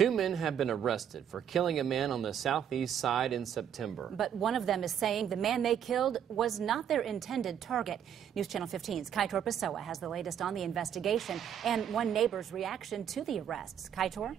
Two men have been arrested for killing a man on the southeast side in September. But one of them is saying the man they killed was not their intended target. News Channel 15's Kaitor Pessoa has the latest on the investigation and one neighbor's reaction to the arrests. Kaitor?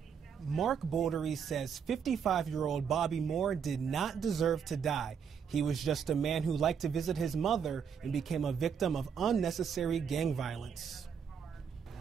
Mark Boldery says 55-year-old Bobby Moore did not deserve to die. He was just a man who liked to visit his mother and became a victim of unnecessary gang violence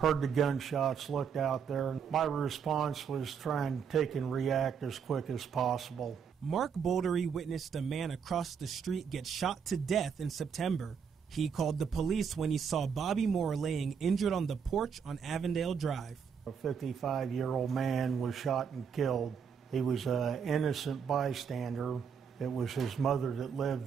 heard the gunshots, looked out there. And my response was try and take and react as quick as possible. Mark Boldery witnessed a man across the street get shot to death in September. He called the police when he saw Bobby Moore laying injured on the porch on Avondale Drive. A 55 year old man was shot and killed. He was an innocent bystander. It was his mother that lived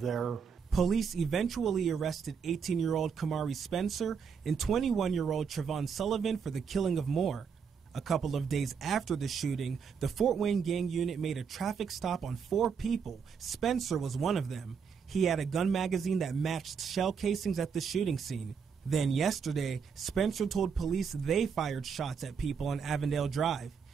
there. Police eventually arrested 18 year old Kamari Spencer and 21 year old Trevon Sullivan for the killing of Moore. A couple of days after the shooting, the Fort Wayne gang unit made a traffic stop on four people. Spencer was one of them. He had a gun magazine that matched shell casings at the shooting scene. Then yesterday, Spencer told police they fired shots at people on Avondale Drive.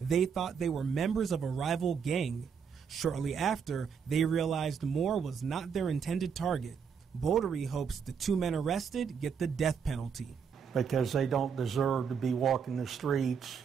They thought they were members of a rival gang. Shortly after, they realized Moore was not their intended target. Boldery hopes the two men arrested get the death penalty. Because they don't deserve to be walking the streets,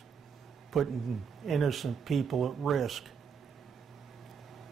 putting innocent people at risk.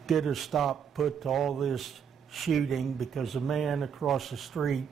Get a stop put to all this shooting because the man across the street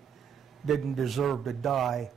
didn't deserve to die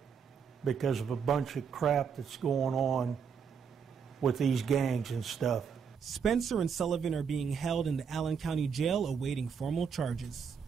because of a bunch of crap that's going on with these gangs and stuff. Spencer and Sullivan are being held in the Allen County Jail awaiting formal charges.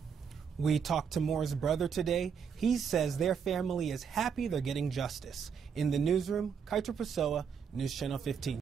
We talked to Moore's brother today. He says their family is happy they're getting justice. In the newsroom, Kaitor Pessoa, News Channel 15.